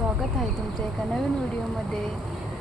स्वागत आहे तुमच्या एका नवीन व्हिडिओमध्ये.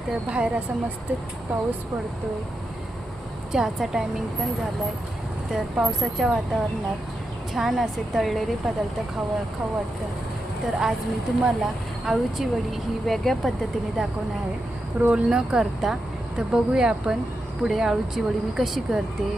तर बाहेर असा मस्त पाऊस पडतो आहे चहाचा टायमिंग पण झाला आहे तर पावसाच्या वातावरणात छान असे तळलेले पदार्थ खावा खाऊ वाटतं तर आज मी तुम्हाला आळूची वडी ही वेगळ्या पद्धतीने दाखवणार आहे. रोल न करता. तर बघूया आपण पुढे आळूची वडी मी कशी करते.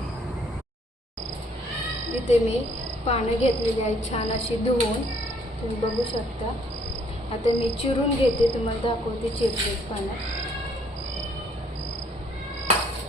इथे मी पानं घेतलेली आहे छान अशी धुवून. तुम्ही बघू शकता. आता मी चिरून घेते तुम्हाला दाखवते चिरले पानं.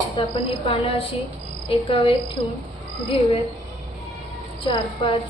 आता आपण ही पानं अशी एका वेळेत ठेवून घेऊयात. चार पाच.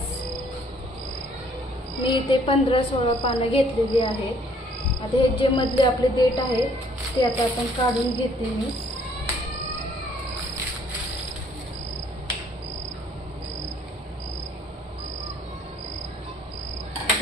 मी इथे पंधरा सोळा पानं घेतलेली आहेत. आता हे जे मधले आपले देठ आहे ते आता आपण काढून घेते मी.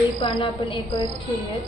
सगळी पानं आपण एक ठेवूयात.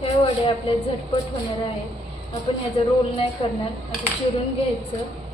हे वडे आपल्या झटपट होणार आहेत. आपण ह्याचा रोल नाही करणार. असं चिरून घ्यायचं.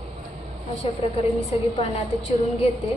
अशा प्रकारे मी सगळी पानं आता चिरून घेते.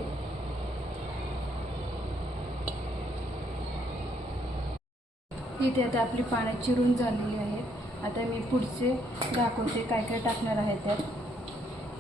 इथे आता आपली पानं चिरून झालेली आहेत. आता मी पुढचे दाखवते काय काय टाकणार आहे त्यात.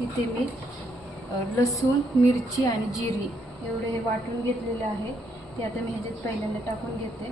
इथे मी लसूण मिरची आणि जिरी एवढे हे वाटून घेतलेले आहे. ते आता मी ह्याच्यात पहिल्यांदा टाकून घेते.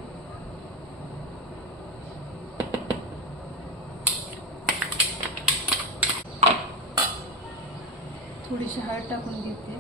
थोडीशी हळद टाकून घेते.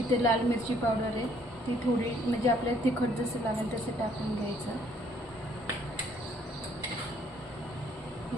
इथे लाल मिरची पावडर आहे. ती थोडी म्हणजे आपल्याला तिखट जसं लागेल तसं टाकून घ्यायचं.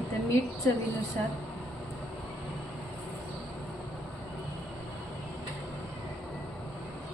इथं मीठ चवीनुसार.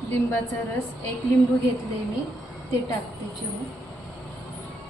लिंबाचा रस एक लिंबू घेतले मी ते टाकते चिरून.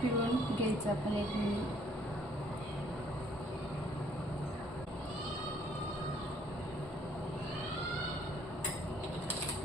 पिळून घ्यायचं आपण एक लिंबू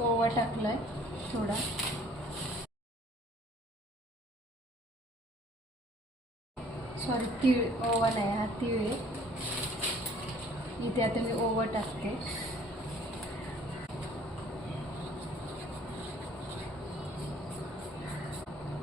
ओवा टाकलाय थोडा. सॉरी तीळ ओवा नाही हा तीळ आहे. इथे आता मी ओवा टाकते.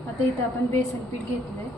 आता इथं आपण बेसन पीठ घेतलंय.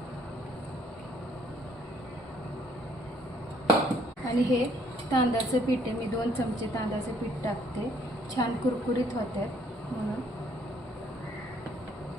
आणि हे तांदळाचं पीठ आहे मी दोन चमचे तांदळाचं पीठ टाकते. छान कुरकुरीत होत आहेत म्हणून.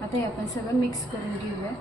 आता हे आपण सगळं मिक्स करून घेऊया.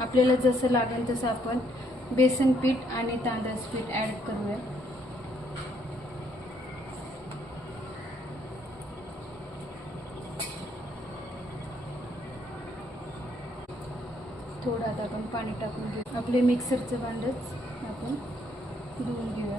आपल्याला जसं लागेल तसं आपण बेसन पीठ आणि तांदळाचं पीठ ॲड करूया. थोडं आता आपण पाणी टाकून घेऊ. आपले मिक्सरचं भांडच आपण धुवून घेऊया.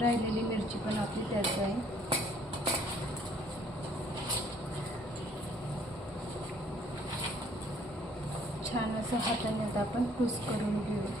राहिलेली मिरची पण आपली त्याच आहे छान असं हाताने आता आपण कुस करून घेऊ.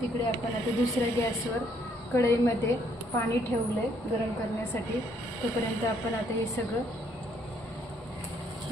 तिकडे आपण आता दुसऱ्या गॅसवर कढईमध्ये पाणी ठेवलं आहे गरम करण्यासाठी. तोपर्यंत आपण आता हे सगळं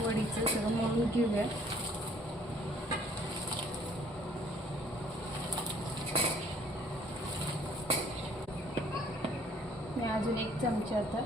वडीचं सगळं मळून घेऊया. मी अजून एक चमचा आता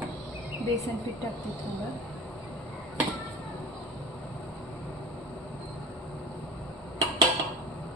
बेसन पीठ टाकते थोडं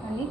आणि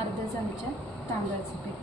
अर्धा चमचा तांदळाचं पीठ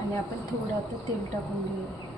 आणि आपण थोडं आता तेल टाकून घेऊया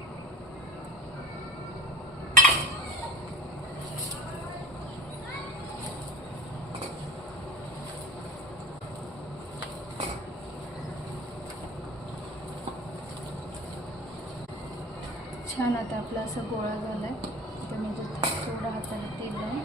छान आता आपला असा गोळा झाला आहे आता मी म्हणजे थोडं हाताला तेल लावून.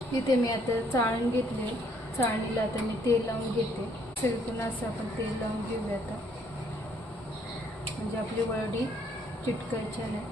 इथे मी आता चाळण घेतले. चाळणीला आता मी तेल लावून घेते. सिरकून असं आपण तेल लावून घेऊया आता. म्हणजे आपली वळडी चिटकायची नाही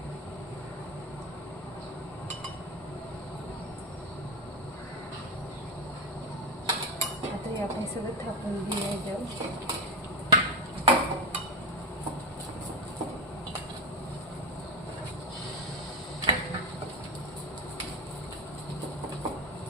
हे आपण सगळं थापून घेऊया जाऊ.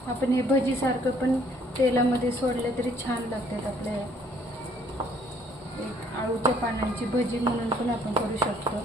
आपण हे भजीसारखं पण तेलामध्ये सोडले तरी छान लागतात आपल्या एक आळूच्या पानांची भजी म्हणून पण आपण करू शकतो.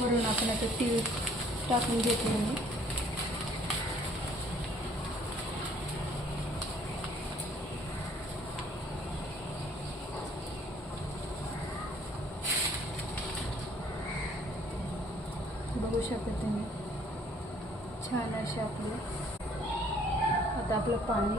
वरून आपण आता तीळ टाकून घेतले मी. बघू शकता तुम्ही. छान असे आपले आता आपलं पाणी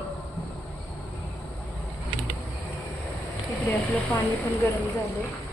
इकडे आपलं पाणी पण गरम झालं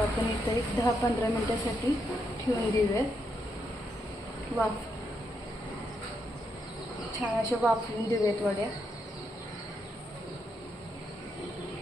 आता आपण इथं एक दहा पंधरा मिनटासाठी ठेवून देऊयात वाफ. छान अशा वाफवून देऊयात वड्या.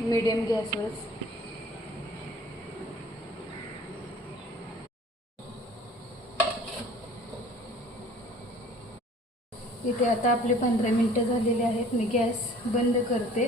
मिडियम गॅसवरच इथे आता आपले पंधरा मिनटं झालेले आहेत. मी गॅस बंद करते.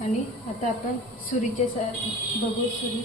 आणि आता आपण सुरीच्या सा बघू सुरी.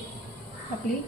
आपली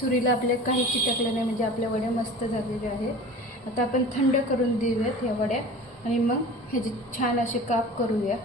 सुरीला आपल्या काही चिटकलं नाही म्हणजे आपल्या वड्या मस्त झालेल्या आहेत. आता आपण थंड करून देऊयात ह्या वड्या आणि मग ह्याचे छान असे काप करूया.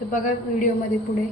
तर बघा व्हिडिओमध्ये पुढे.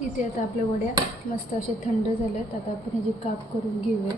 इथे आता आपल्या वड्या मस्त असे थंड झाल्यात. आता आपण ह्याचे काप करून घेऊया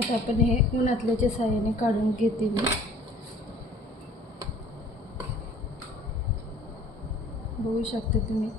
आता आपण हे उन्हातल्याच्या साह्याने काढून घेते मी. बघू शकता तुम्ही.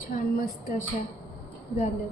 छान मस्त अशा झाल्या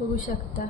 बघू शकता.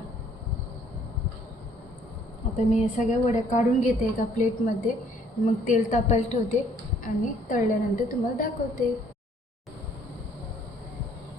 आता मी या सगळ्या वड्या काढून घेते एका प्लेटमध्ये. मग तेल तापायला ठेवते आणि तळल्यानंतर तुम्हाला दाखवते.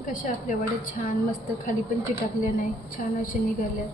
कशा आपल्या वड्या छान मस्त खाली पण चिटकल्या नाही छान अशा निघाल्या.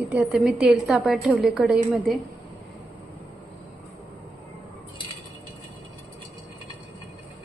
इथे आता मी तेल तापायला ठेवले कढईमध्ये.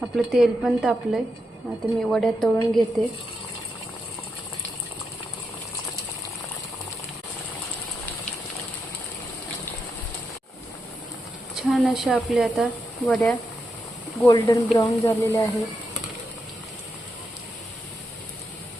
आपलं तेल पण तापलंय. आता मी वड्या तळून घेते. छान अशा आपल्या आता वड्या गोल्डन ब्राऊन झालेल्या आहेत.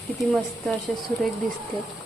किती मस्त अशा सुरेख दिसते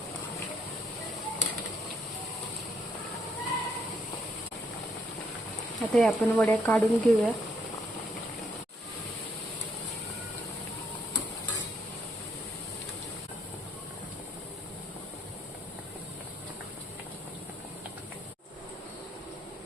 आता हे आपण वड्या काढून घेऊया.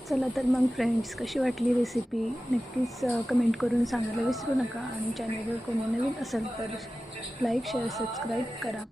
चला तर मग फ्रेंड्स कशी वाटली रेसिपी नक्कीच कमेंट करून सांगायला विसरू नका आणि चॅनलवर कोणी नवीन असेल तर लाईक शेअर सबस्क्राईब करा.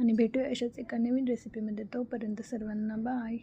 आणि भेटूया अशाच एका नवीन रेसिपीमध्ये तोपर्यंत सर्वांना बाय